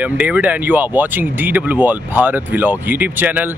I am David and you are watching DW Wall Bharat Vlog YouTube channel.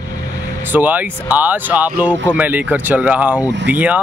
So guys, आज आप लोगों को मैं लेकर चल रहा हूँ दिया।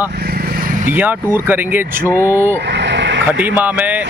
दिया टूर करेंगे जो खटीमा में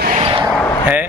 है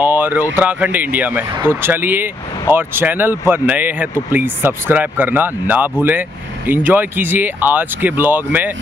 और उत्तराखंड इंडिया में। तो चलिए और चैनल पर नए हैं तो प्लीज़ सब्सक्राइब करना ना भूलें। इंजॉय कीजिए आज के ब्लॉग में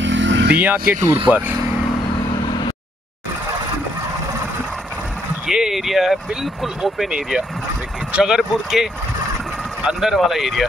दिया के टूर पर। ये एरिया है बिल्कुल ओपन एरिया जगरपुर के अंदर वाला एरिया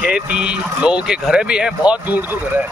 खेती, लोगों के घर भी हैं, बहुत दूर दूर घर है।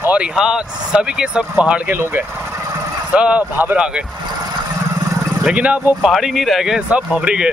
और यहाँ सभी के सब पहाड़ के लोग हैं। सब भाबर आ गए। लेकिन अब वो पहाड़ी नहीं रह गए, सब भबरी गए।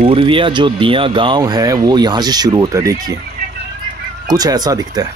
पूर्विया जो दिया गाँव है, वो यहाँ से शुरू होता है, देखिए। कुछ ऐसा दिखता है।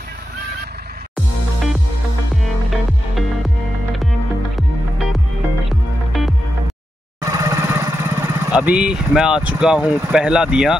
अभी मैं आ चुका हूँ पहला दिया,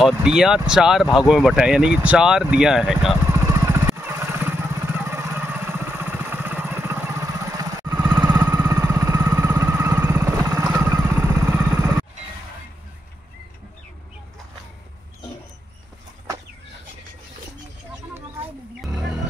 और दिया चार भागों में बटा है, यानी कि चार दिया है यहाँ।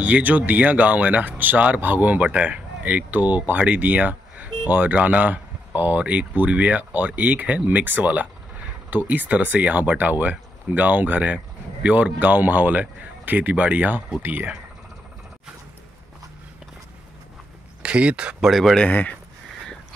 ये जो दिया गाँव है ना, चार भागों में बटा है। एक तो पहाड़ी दिया और राना और एक पूर्विया और एक है मिक्स वाला। तो इस तरह से यहाँ बटा हुआ है। गाँव घर है, प्योर गाँव माहौल है खेती बाड़ी यहाँ होती है। खेत बड़े बड़े हैं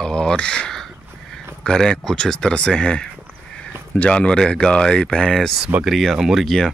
और घर कुछ इस तरह से हैं। जानवर है, गाय, भैंस, बकरियाँ, मुर्गियाँ।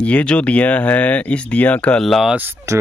ये जो दिया है, इस दिया का लास्ट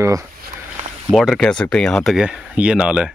बॉर्डर कह सकते हैं, यहाँ तक है, ये नाला है।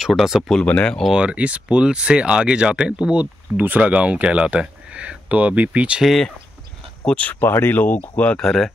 छोटा सा पुल बना है और इस पुल से आगे जाते हैं तो वो दूसरा गाँव कहलाता है। तो अभी पीछे कुछ पहाड़ी लोगों का घर है,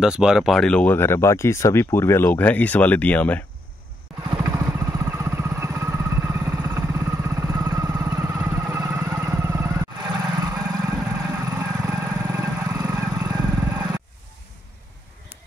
दस बारह पहाड़ी लोगों का घर है, बाकी सभी पूर्विया लोग हैं इस वाले दिया में।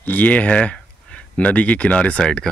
ये है नदी के किनारे साइड का।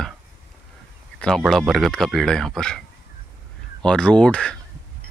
इतना बड़ा बरगद का पेड़ है यहाँ पर। और रोड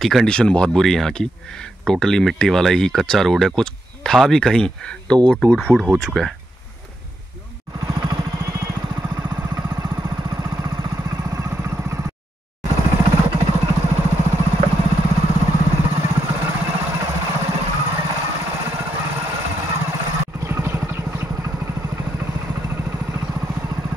की कंडीशन बहुत बुरी है यहाँ की। टोटली मिट्टी वाला ही कच्चा रोड है। कुछ था भी कहीं तो वो टूट फूट हो चुका है।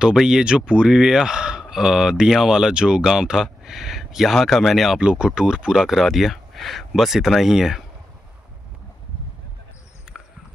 तो भाई ये जो पूर्विया दिया वाला जो गाँव था, यहाँ का मैंने आप लोग को टूर पूरा करा दिया। बस इतना ही है।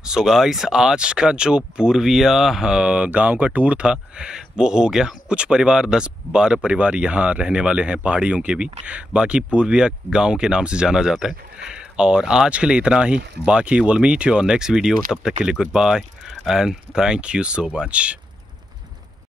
सो so गाइस आज का जो पूर्विया गाँव का टूर था, वो हो गया। कुछ परिवार 10-12 परिवार यहाँ रहने वाले हैं, पहाड़ियों के भी। बाकी पूर्विया गाँव के नाम से जाना जाता है। और आज के लिए इतना ही। बाकी will meet your next video तब तक के लिए good bye and thank you so much